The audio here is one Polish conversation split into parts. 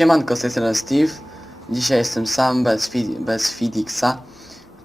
Siemanko, z tej strony Steve. Dzisiaj jestem sam, bez, bez Fidixa.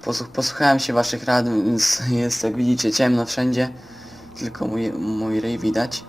Posłuch posłuchałem się waszych rad, więc jest jak widzicie ciemno wszędzie. Tylko mój, mój ryj widać.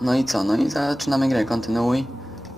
No i co? No i zaczynamy grę, kontynuuj.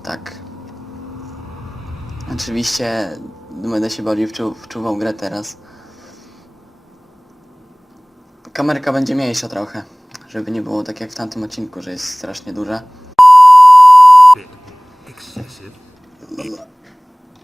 Tak. Oczywiście będę się bardziej wczu wczuwał grę teraz. Kamerka będzie mniejsza trochę, żeby nie było tak jak w tamtym odcinku, że jest strasznie duża.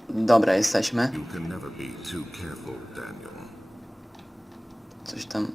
Dobra, jesteśmy. Coś tam...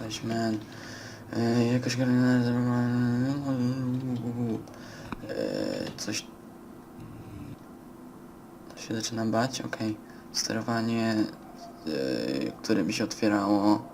Weźmy... Yy, jakaś... gra- Yy, coś... To się zaczyna bać, okej. Sterowanie... Yy, które mi się otwierało...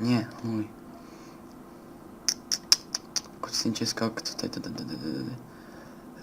Nie, mój. Kucnięcie skok tutaj...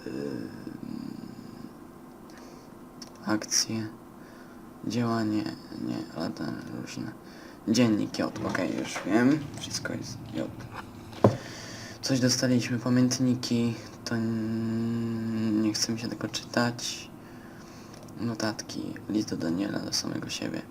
Yy, akcje, działanie, nie, lata różne. Dziennik J, okej, już wiem, wszystko jest J. Coś dostaliśmy, pamiętniki, to nie chce mi się tego czytać. Notatki, list do Daniela, do samego siebie.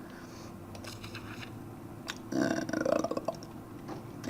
Eee,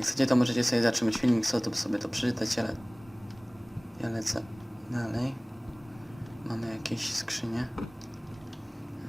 Jak chcecie, to możecie sobie zatrzymać filmik, co to sobie to przeczytać, ale ja lecę dalej. Mamy jakieś skrzynie.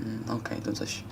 Mm, Okej, tu coś...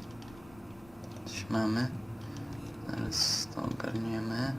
Coś mamy. Zaraz to ogarniemy.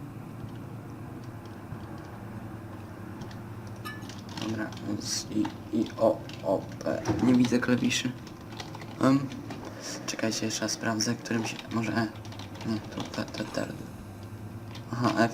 Dobra, więc i, i o, o, p. Nie widzę klawiszy. Um, czekajcie, jeszcze raz sprawdzę, którym się... Może E. Nie, tu, te, te, te. Aha, F.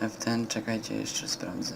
F ten, czekajcie, jeszcze sprawdzę.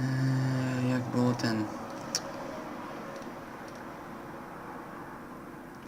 Eee, jak było ten...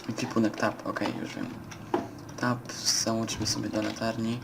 Ekwipunek tap, okej, już wiem. Tap, załączmy sobie do latarni.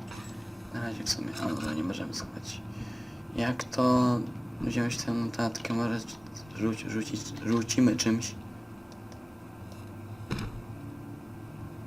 Na razie w sumie, a może nie możemy schować. Jak to wziąć tę notatkę, może rzuć, rzucić, rzucimy czymś.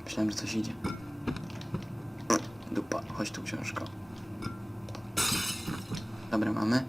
Myślałem, że coś idzie. Dupa, chodź tu książko. Dobra, mamy.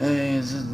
Ej, z,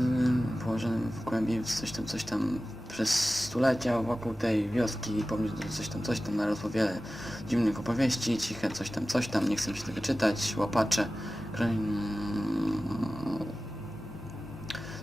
położonym w głębi coś tam, coś tam przez stulecia wokół tej wioski pomnieć coś tam, coś tam narosło wiele dziwnych opowieści, ciche coś tam, coś tam, nie chcę się tego czytać, łapacze, krą-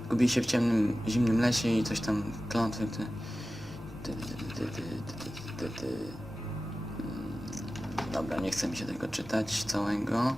zgubili się w ciemnym, zimnym lesie i coś tam klątwy, ty, ty, ty, ty, ty, ty, ty, ty, ty, Dobra, nie chcę mi się tego czytać całego.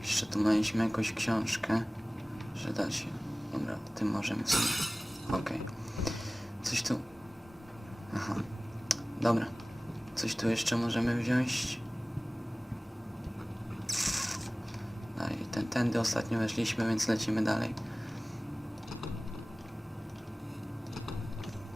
Jeszcze tu mieliśmy jakąś książkę, że da się. Dobra, tym możemy w. Okej. Coś tu... Aha. Dobra. Coś tu jeszcze możemy wziąć. Dalej, ten, tędy ostatnio weszliśmy, więc lecimy dalej.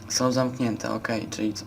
Są zamknięte, okej, czyli co?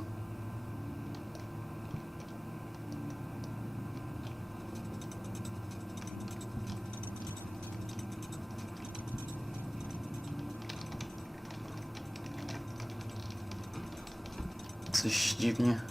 Coś dziwnie.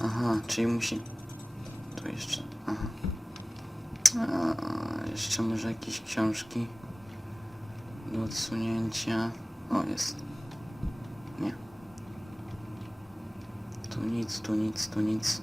Aha, czyli musi... Tu jeszcze... Aha. A, jeszcze może jakieś książki do odsunięcia. O, jest. Nie. Tu nic, tu nic, tu nic.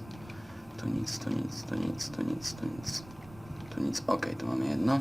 Tu nic, tu nic, tu nic, tu nic, tu nic. Tu nic. Okej, tu mamy jedno.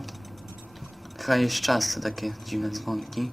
Chyba jest czas, te takie dziwne dzwonki.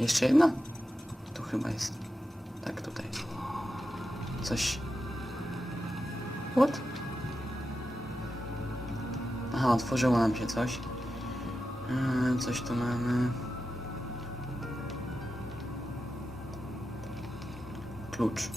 Jeszcze jedna? Tu chyba jest. Tak, tutaj. Coś. What? Aha, otworzyło nam się coś. Yy, coś tu mamy. Klucz.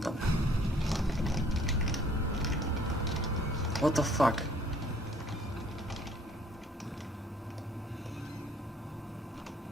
Dobra. What the fuck?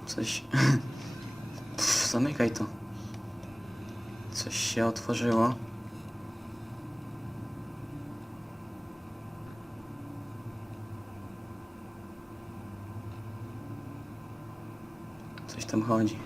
Coś... Pff, zamykaj to. Coś się otworzyło. Coś tam chodzi.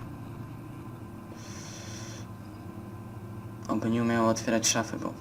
Oby nie umiało otwierać szafy, bo...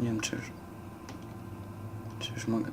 Nie wiem, czy już... Czy już mogę...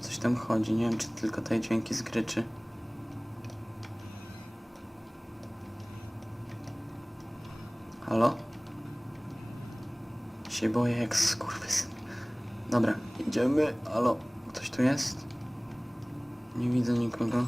Coś tam chodzi, nie wiem, czy tylko te dźwięki z. Halo? Się boję jak skurwysyn. Dobra, idziemy. Halo, ktoś tu jest? Nie widzę nikogo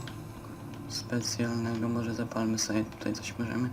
specjalnego. Może zapalmy sobie tutaj coś możemy.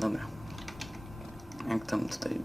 Dobra. Jak tam tutaj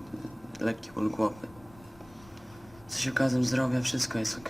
lekki ból głowy. Coś okazem zdrowia, wszystko jest ok.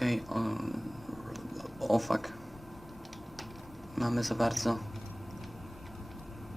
O, o fuck. Mamy za bardzo.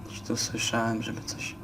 Gdzieś tu słyszałem, żeby coś.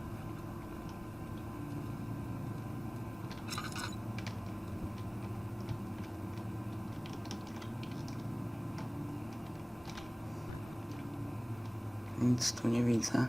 Nic tu nie widzę.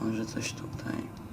Może coś tutaj.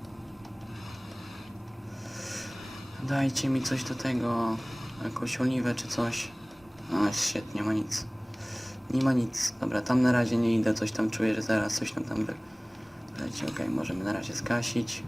Dajcie mi coś do tego. Jakąś oliwę czy coś. Shit, nie ma nic. Nie ma nic. Dobra, tam na razie nie idę. Coś tam czuję, że zaraz coś tam tam wy... leci. Okej, możemy na razie zgasić.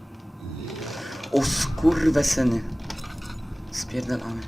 O skurwe syny. Spierdalamy.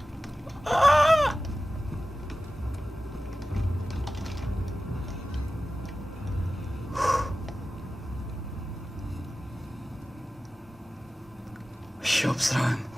się obsrałem.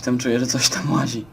Coś tam czuję, że coś tam łazi.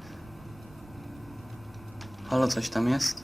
Halo, coś tam jest?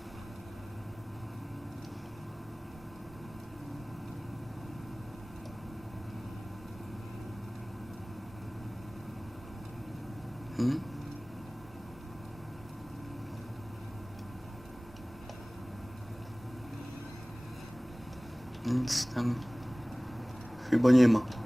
Hmm? Nic tam chyba nie ma.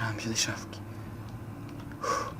Obsrałem się tej szafki. Uff.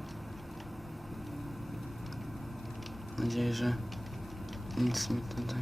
Mam nadzieję, że nic mi tutaj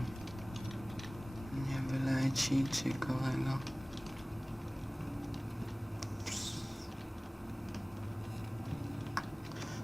nie wyleci ciekawego.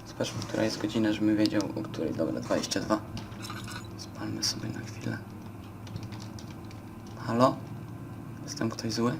Zobaczmy, która jest godzina, żebym wiedział, o której. Dobra, 22. Spalmy sobie na chwilę. Halo? Jest tam ktoś zły?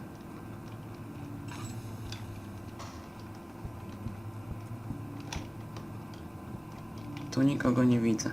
Tu nikogo nie widzę.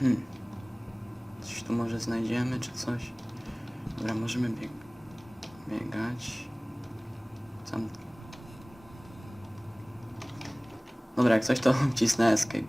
Hmm. Coś tu może znajdziemy, czy coś? Dobra, możemy bieg biegać. Dobra, jak coś to wcisnę escape.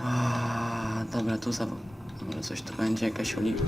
A, dobra, tu za... Może coś tu będzie, jakaś oliwa.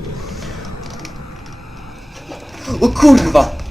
O kurwa!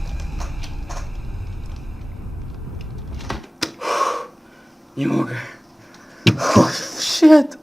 Nie mogę. Oh shit!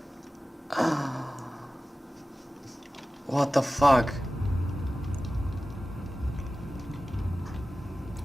What the fuck?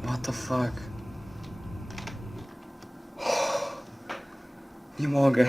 What the fuck? Nie mogę.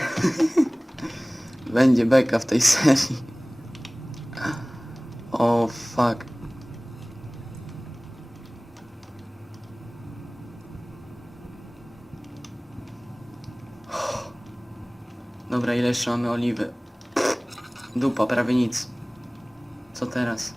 Będzie beka w tej sesji. O fuck. Dobra, ile jeszcze mamy oliwy? Dupa, prawie nic. Co teraz?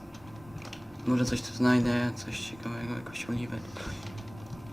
Może coś tu znajdę, coś ciekawego, jakąś oliwę.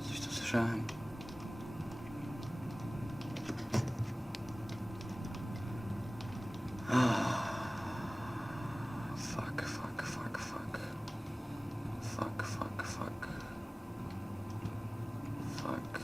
Coś tu słyszałem. Fuck, fuck, fuck, fuck. Fuck, fuck, fuck. Fuck.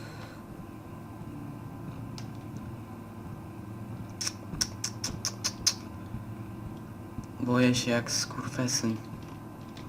Boję się jak skurwesy.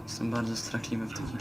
Jestem bardzo strachliwy w takim...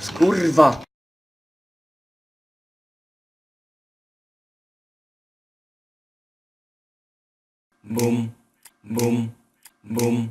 Skurwa! Bum, bum, bum,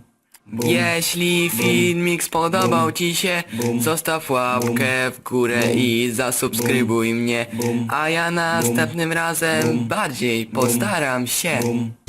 bum. Jeśli filmik spodobał Ci się, zostaw łapkę w górę i zasubskrybuj mnie. A ja następnym razem bardziej postaram się.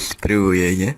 Spróbuję, nie?